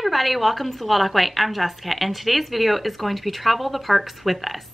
everybody, welcome to the Waldock Way. I'm Jessica and today's video is going to be travel the parks with us.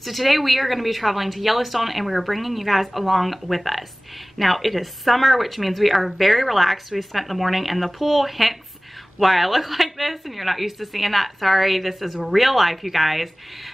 So today we are going to be traveling to Yellowstone and we are bringing you guys along with us. Now it is summer which means we are very relaxed. We spent the morning in the pool, hence why I look like this and you're not used to seeing that. Sorry, this is real life, you guys.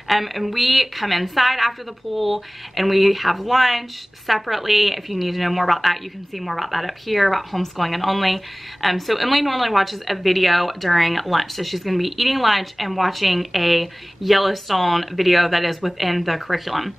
Um, and we come inside after the pool and we have lunch separately. If you need to know more about that, you can see more about that up here about homeschooling and only. Um, so Emily normally watches a video during lunch. So she's gonna be eating lunch and watching a Yellowstone video that is within the curriculum.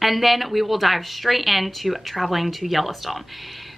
And then we will dive straight into traveling to Yellowstone.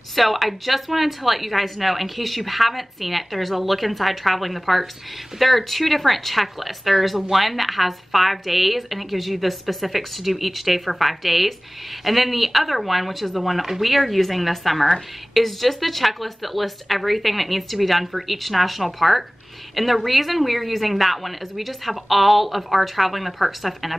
So I just wanted to let you guys know, in case you haven't seen it, there's a look inside traveling the parks, but there are two different checklists. There's one that has five days and it gives you the specifics to do each day for five days. And then the other one, which is the one we are using this summer, is just the checklist that lists everything that needs to be done for each national park. And the reason we're using that one is we just have all of our traveling the park stuff in a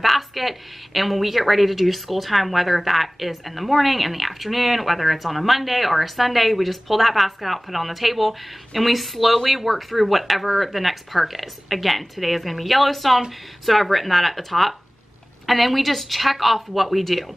basket. And when we get ready to do school time, whether that is in the morning, in the afternoon, whether it's on a Monday or a Sunday, we just pull that basket out, put it on the table, and we slowly work through whatever the next park is. Again, today is gonna be Yellowstone, so I've written that at the top. And then we just check off what we do.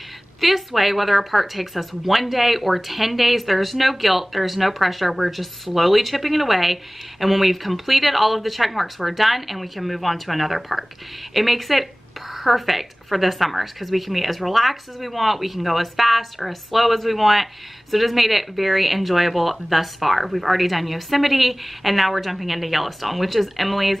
This way, whether a part takes us one day or 10 days, there's no guilt, there's no pressure. We're just slowly chipping it away. And when we've completed all of the check marks, we're done and we can move on to another park. It makes it perfect for the summers because we can be as relaxed as we want. We can go as fast or as slow as we want. So it has made it very enjoyable thus far. We've already done Yosemite and now we're jumping into Yellowstone, which is Emily's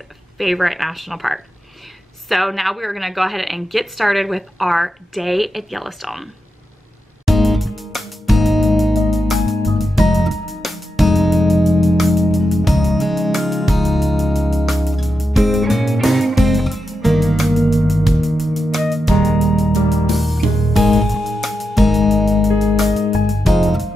favorite national park. So now we are gonna go ahead and get started with our day at Yellowstone.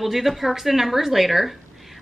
We'll do the parks and numbers later.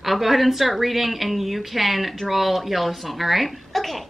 I'll go ahead and start reading and you can draw Yellowstone, all right? Okay.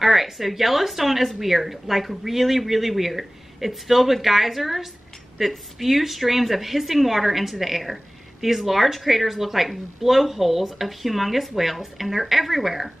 All right, so Yellowstone is weird, like really, really weird. It's filled with geysers that spew streams of hissing water into the air. These large craters look like blowholes of humongous whales and they're everywhere.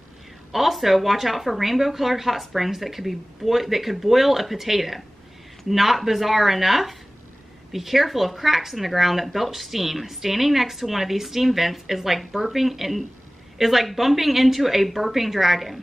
Also, watch out for rainbow colored hot springs that could be that could boil a potato. Not bizarre enough, be careful of cracks in the ground that belch steam. Standing next to one of these steam vents is like burping in is like bumping into a burping dragon.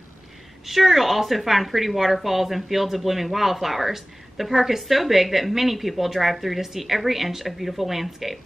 Sure, you'll also find pretty waterfalls and fields of blooming wildflowers. The park is so big that many people drive through to see every inch of beautiful landscape.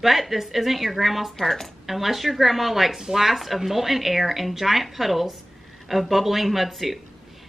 But this isn't your grandma's park, unless your grandma likes blasts of molten air and giant puddles of bubbling mud soup.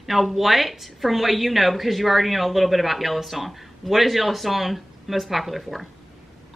Now what, from what you know, because you already know a little bit about Yellowstone, what is Yellowstone most popular for?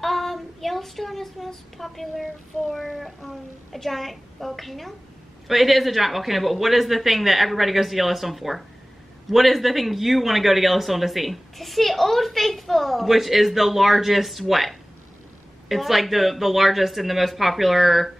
Um, Yellowstone is most popular for um, a giant volcano. Well, it is a giant volcano, but what is the thing that everybody goes to Yellowstone for? What is the thing you want to go to Yellowstone to see? To see Old Faithful. Which is the largest what? It's what? like the, the largest and the most popular...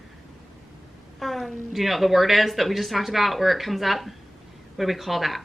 Um, do you know what the word is that we just talked about where it comes up? What do we call that?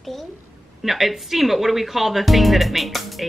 Steam? No, it's steam, but what do we call the thing that it makes? A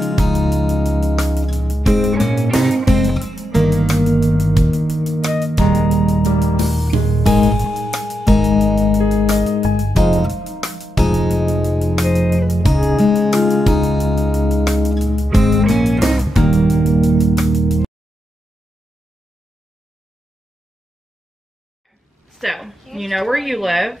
you know where you live.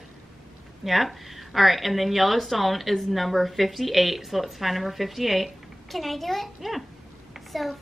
Yeah. All right, and then Yellowstone is number 58. So let's find number 58. Can I do it? Yeah. So.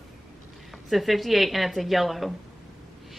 So 58 and it's a yellow.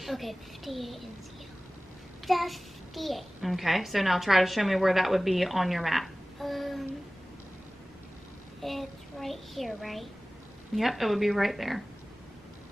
Okay, 58 is yellow. 58. Okay, so now try to show me where that would be on your map. Um, it's right here, right? Yep, it would be right there.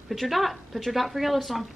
Put your dot. Put your dot for Yellowstone.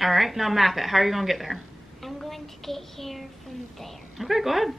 All right, now map it. How are you going to get there? I'm going to get here from there. Okay, go ahead.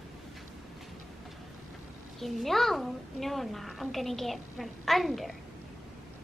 You know, no I'm not. I'm going to get from under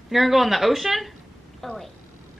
You're gonna go in the ocean? Oh wait.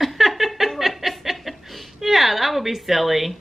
yeah, that would be silly.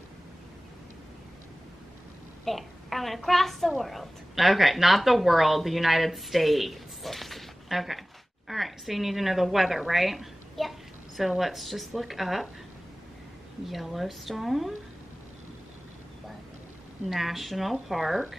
There. I'm gonna cross the world. Okay, not the world, the United States. Okay. All right, so you need to know the weather, right? Yep. So let's just look up Yellowstone National Park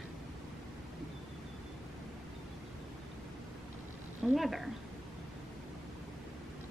weather.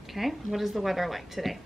Okay, what is the weather like today?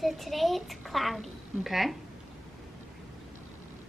So today it's cloudy. Okay.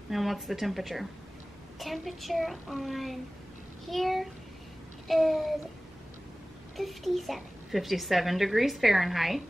And what's the temperature? Temperature on here is 57. 57 degrees Fahrenheit.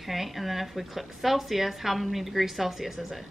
Okay, and then if we click Celsius, how many degrees Celsius is it?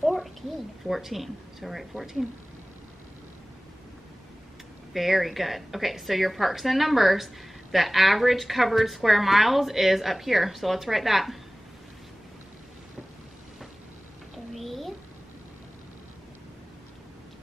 14. 14. So write 14. Very good. Okay, so your parks and numbers, the average covered square miles is up here. So let's write that. Three,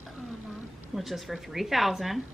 comma, Which is for 3,000.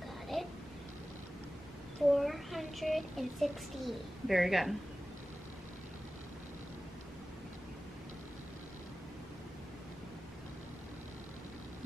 got it. 460. Very good.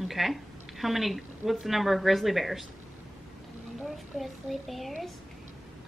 Okay. How many, what's the number of grizzly bears? The number of grizzly bears.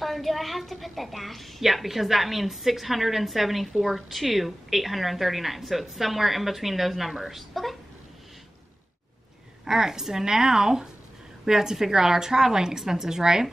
Um, do I have to put the dash? Yeah, because that means 674 to 839. So it's somewhere in between those numbers. Okay. All right, so now we have to figure out our traveling expenses, right?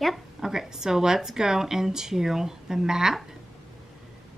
Yep. Okay, so let's go into the map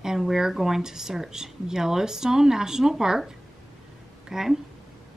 and we're going to search Yellowstone National Park. Okay,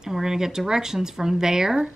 and we're going to get directions from there,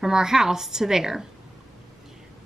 from our house to there.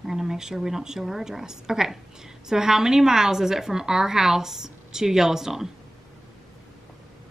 We're going to make sure we don't show our address. Okay, so how many miles is it from our house to Yellowstone?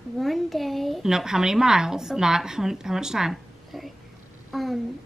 One day, No, how many miles, Oh. not how, how much time. sorry, um,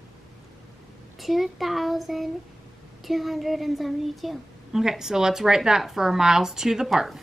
2,272. Okay, so let's write that for miles to the park.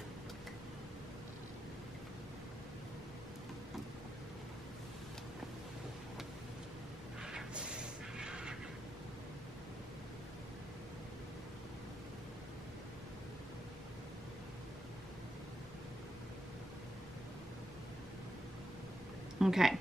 Okay.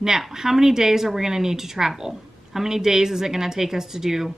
Now, how many days are we going to need to travel? How many days is it going to take us to do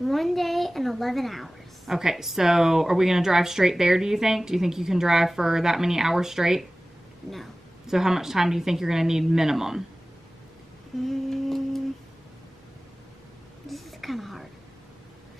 One day and 11 hours. Okay, so are we going to drive straight there, do you think? Do you think you can drive for that many hours straight? No. So how much time do you think you're going to need minimum? Mm, this is kind of hard.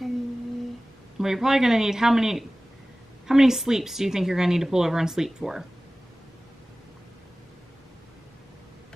Um, Well, you're probably going to need how many how many sleeps do you think you're going to need to pull over and sleep for?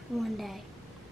One day.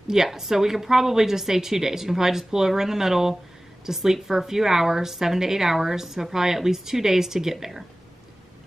Yeah, so we could probably just say 2 days. You can probably just pull over in the middle to sleep for a few hours, 7 to 8 hours, so probably at least 2 days to get there.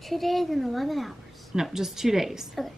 Two days and 11 hours. No, just 2 days. Okay.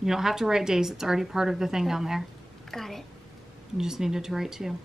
You don't have to write days. It's already part of the thing down there. Got it. You just needed to write two.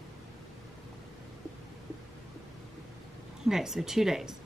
Okay, so two days.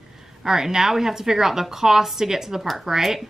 All right, now we have to figure out the cost to get to the park, right?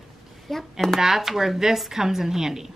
Yep. And that's where this comes in handy.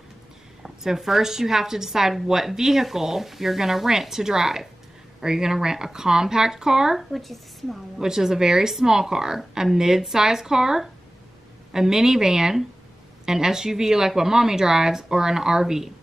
So first you have to decide what vehicle you're gonna rent to drive. Are you gonna rent a compact car, Which is a small one. which is a very small car, a mid-size car, a minivan, an SUV like what mommy drives, or an RV?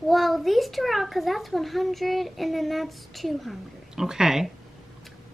Well, these two are out because that's 100 and then that's 200. Okay.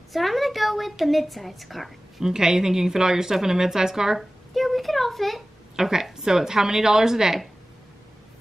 So I'm going to go with the mid-size car. Okay, you think you can fit all your stuff in a mid-size car? Yeah, we could all fit. Okay, so it's how many dollars a day?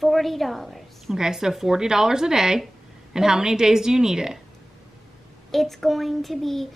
$40. Okay, so forty dollars a day. And how many days do you need it? It's going to be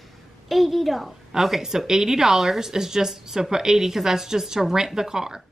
$80. Okay, so eighty dollars is just so put eighty because that's just to rent the car.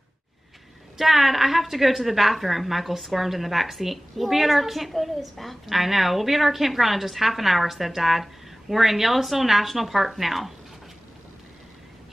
Dad, I have to go to the bathroom. Michael squirmed in the back seat. We'll be at our camp. go to his bathroom. I know. We'll be at our campground in just half an hour, said Dad. We're in Yellowstone National Park now.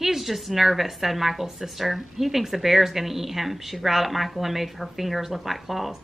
He's just nervous, said Michael's sister. He thinks a bear's gonna eat him. She growled at Michael and made her fingers look like claws.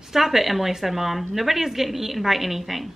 Stop it, Emily, said Mom. Nobody is getting eaten by anything.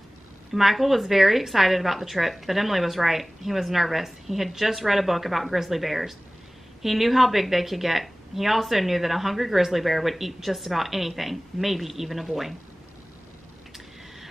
Michael was very excited about the trip, but Emily was right. He was nervous. He had just read a book about grizzly bears. He knew how big they could get. He also knew that a hungry grizzly bear would eat just about anything, maybe even a boy.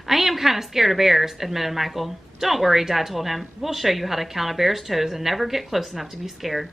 I am kind of scared of bears, admitted Michael. Don't worry, Dad told him. We'll show you how to count a bear's toes and never get close enough to be scared.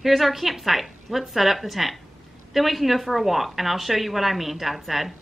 Here's our campsite. Let's set up the tent. Then we can go for a walk, and I'll show you what I mean, Dad said.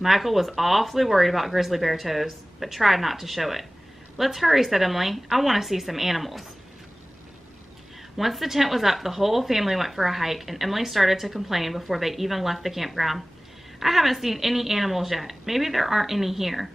Michael was awfully worried about grizzly bear toes, but tried not to show it. Let's hurry, said Emily. I want to see some animals. Once the tent was up, the whole family went for a hike, and Emily started to complain before they even left the campground. I haven't seen any animals yet. Maybe there aren't any here.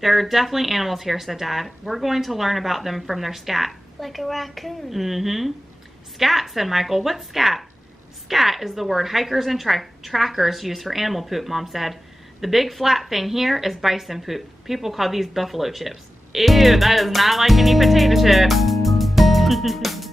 There are definitely animals here, said Dad. We're going to learn about them from their scat. Like a raccoon. Mm-hmm. Scat, said Michael. What's scat? Scat is the word hikers and tra trackers use for animal poop, Mom said. The big flat thing here is bison poop. People call these buffalo chips. Ew, that is not like any potato chip.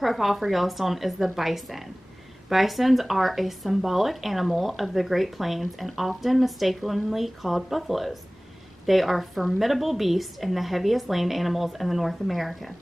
profile for Yellowstone is the bison. Bisons are a symbolic animal of the Great Plains and often mistakenly called buffaloes. They are formidable beasts and the heaviest land animals in the North America.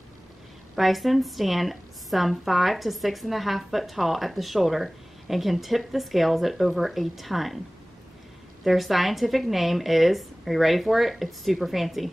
Bison stand some five to six and a half foot tall at the shoulder and can tip the scales at over a ton. Their scientific name is, are you ready for it? It's super fancy.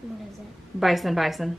What is it? Bison bison.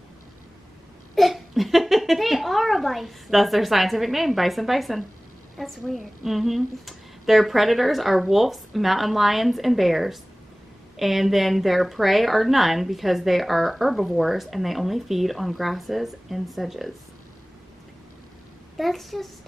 They are a bison. That's their scientific name, bison bison. That's weird. hmm Their predators are wolves, mountain lions, and bears. And then their prey are none because they are herbivores and they only feed on grasses and sedges. That's just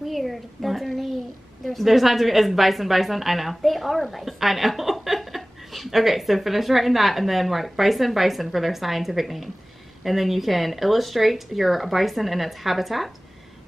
weird. That What? their name. Their Their scientific is bison bison. I know. They are a bison. I know. okay, so finish writing that and then write bison bison for their scientific name. And then you can illustrate your bison and its habitat.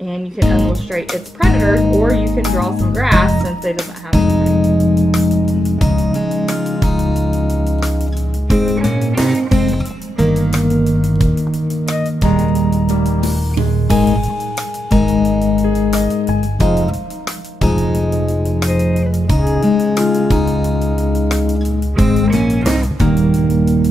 And you can illustrate its predators or you can draw some grass since they doesn't have